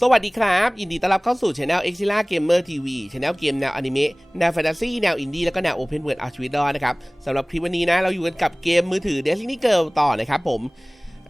สวัสดีครับ ยินดีต้อนรับเข้าสู่ช anel e x i l a Gamer TV ช anel เกมแนวอนิเมะแนวแฟนตาซีแนวอินดี้แล้วก็แนว Open World เอาชีวิตรอนะครับสำหรับคลิปวันนี้นะ เราอยู่กันกับเกมมือถือ Destiny Girl ต่อนะครับผม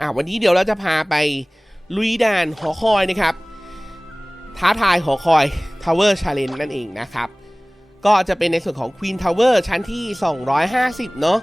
อ่าวันนี้เดี๋ยวเราจะพาไปลุยด่านหอคอยนะครับ ท้าทายหอคอย Tower Challenge นั่นเองนะครับ ก็จะเป็นในส่วนของ Queen Tower ชั้นที่ 250 เนาะ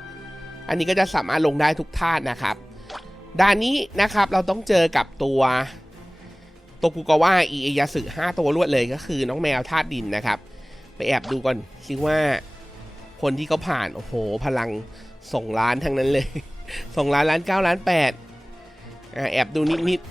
อันนี้ก็จะสามารถลงได้ทุกท่านนะครับด่านนี้นะครับเราต้องเจอกับตัว โตกุกาวะอีเอยาสึ5ตัวรวดเลยก็คือน้องแมวธาตุดินนะครับ ไปแอบดูก่อนซิว่าคนที่เขาผ่าน โอ้โห พลังส่งล้านทั้งนั้นเลยส่งล้านล้านเก้าล้านแปดแอบดูนิดนิด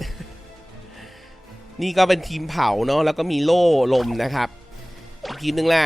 ๆนี่ก็เป็นทีมเผาเนาะแล้วก็มีโล่ลมนะครับทีมหนึ่งล่ะ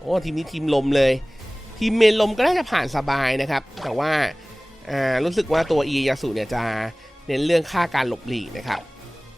โอ้ทีมนี้ทีมลมเลย ทีมเมนลมก็น่าจะผ่านสบายนะครับ แต่ว่ารู้สึกว่าตัวเอยาสุเนี่ยจะเน้นเรื่องค่าการหลบหลีกนะครับ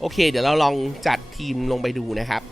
โอเค เดี๋ยวเราลองจัดทีมลงไปดูนะครับ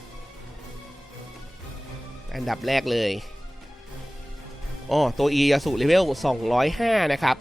อันดับแรกเลยอ๋อตัว e ยาสุเลเวล 205 นะครับ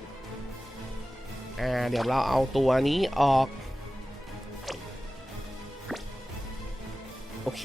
อ่า เดี๋ยวเราเอาตัวนี้ออก โอเค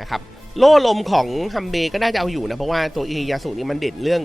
นะครับ โล่ลมของฮัมเบก็น่าจะเอาอยู่นะ เพราะว่าตัว e ยาสุนี่มันเด่นเรื่อง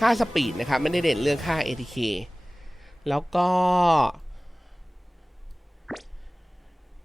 ค่าสปีดนะครับ ไม่ได้เด่นเรื่องค่า ATK แล้วก็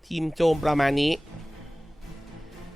ทีมโจมประมาณนี้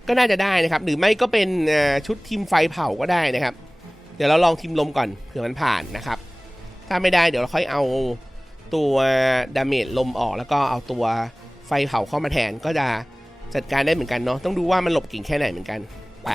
ก็น่าจะได้นะครับ หรือไม่ก็เป็นชุดทีมไฟเผาก็ได้นะครับ เดี๋ยวเราลองทีมลมก่อนเผื่อมันผ่านนะครับ ถ้าไม่ได้เดี๋ยวเราค่อยเอาตัวดาเมจลมออก แล้วก็เอาตัวไฟเผาเข้ามาแทนก็จะจัดการได้เหมือนกันเนาะต้องดูว่ามันหลบกิ่งแค่ไหนเหมือนกันไป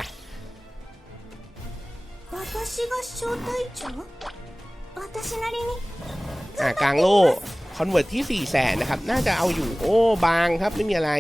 อ่กลางโล่ คอนเวิร์ตที่4แสนนะครับ น่าจะเอาอยู่ โอ้ บางครับ ไม่มีอะไร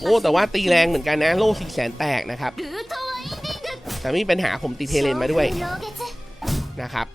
โอ้ แต่ว่าตีแรงเหมือนกันนะ โล่4แสนแตกนะครับ แต่ไม่มีปัญหาผมตีเทเลนมาด้วยนะครับ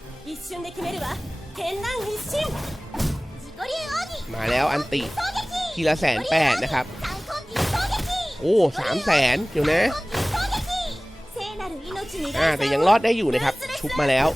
มาแล้วอันติทีละแสนแปดนะครับ โอ้สามแสนเดี๋ยวนะ อ่า แต่ยังรอดได้อยู่นะครับ ชุบมาแล้ว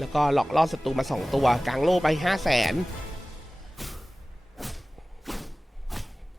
แล้วก็หลอกล่อศัตรูมา 2 ตัวกลางโล่ไป 5 0 0แสน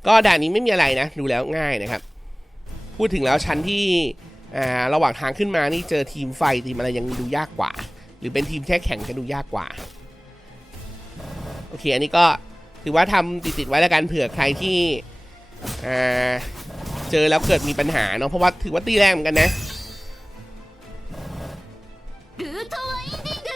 ก็ด่านนี้ไม่มีอะไรนะ ดูแล้วง่ายนะครับ พูดถึงแล้วชั้นที่ระหว่างทางขึ้นมานี่เจอทีมไฟทีมอะไรยังดูยากกว่า หรือเป็นทีมแค่แข่งจะดูยากกว่า โอเค อันนี้ก็ถือว่าทำติดๆไว้แล้วกันเผื่อใครที่เจอแล้วเกิดมีปัญหาเนาะเพราะว่าถือว่าตีแรงเหมือนกันนะ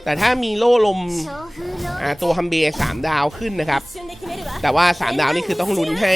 แต่ถ้ามีโล่ลมตัวฮัมเบย์สามดาวขึ้นนะครับ แต่ว่าสามดาวนี่คือต้องลุ้นให้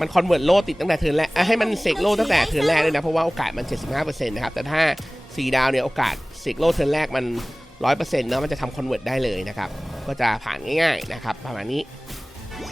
มันคอนเวิร์ตโล่ติดตั้งแต่เทินแรกให้มันเสกโล่ตั้งแต่เทินแรกเลยนะเพราะว่าโอกาสมัน 75%นะครับแต่ถ้า 4 ดาวเนี่ยโอกาสเสกโล่เทินแรกมัน 100%เนาะมันจะทำคอนเวิร์ตได้เลยนะครับก็จะผ่านง่ายๆนะครับประมาณนี้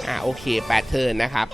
อ่าโอเค8เทินนะครับ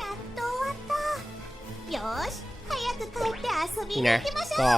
นี่นะก็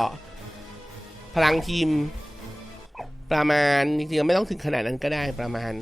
พลังทีม ประมาณจริงๆไม่ต้องถึงขนาดนั้นก็ได้ประมาณ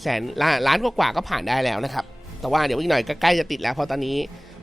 แสนล้านล้านกว่าก็ผ่านได้แล้วนะครับ แต่ว่าเดี๋ยวอีกหน่อยก็ใกล้จะติดแล้วเพราะตอนนี้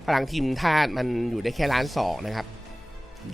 พลังทีมธาตุมันอยู่ได้แค่ล้านสองนะครับ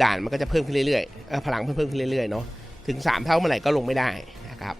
ด่านมันก็จะเพิ่มขึ้นเรื่อยๆพลังเพิ่มขึ้นเรื่อยๆเนาะถึง 3 เท่าเมื่อไหร่ก็ลงไม่ได้นะครับ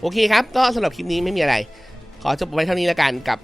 โอเคครับ ก็สำหรับคลิปนี้ไม่มีอะไร ขอจบไว้เท่านี้แล้วกันกับ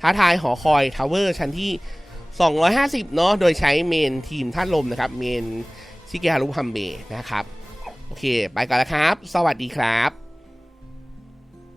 ท้าทายหอคอยทาวเวอร์ชั้นที่ 250 เนาะโดยใช้เมนทีมธาตุลมนะครับเมนชิเกฮารุฮัมเบนะครับ โอเค ไปก่อนแล้วครับ สวัสดีครับ